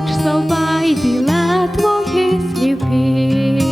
хоч слова й діла твої сліпі,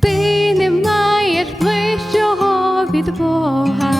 ти не маєш ближчого від Бога,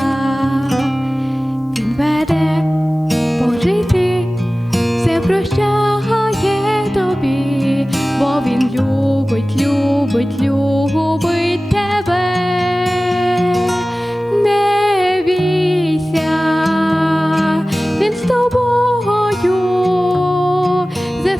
Він веде пожити, все прощає тобі, бо він любить, любить, любить.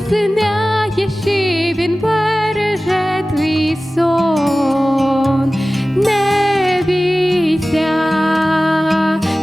Засинає ще він береже твій сон. Не бійся,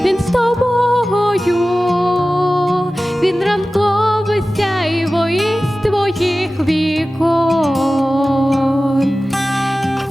він з тобою, він ранкове сяйво із твоїх вікон.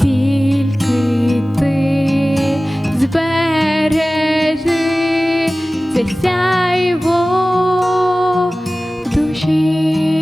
Тільки ти збережи це сяйво душі.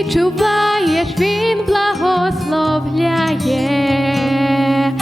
Відчуваєш, він благословляє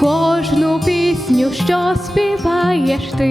кожну пісню, що співаєш ти.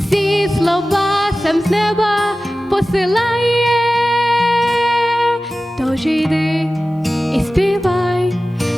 Всі слова сам з неба посилає, тож іди і співай,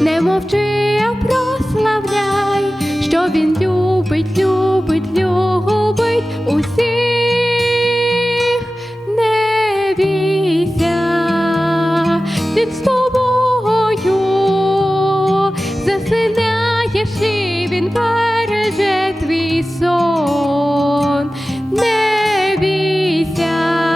не мовчи, а прославляй, що він любить,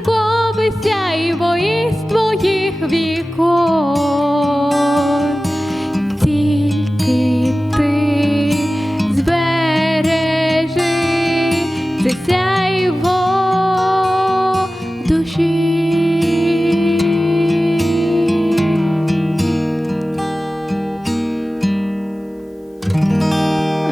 святкове і із твоїх віков.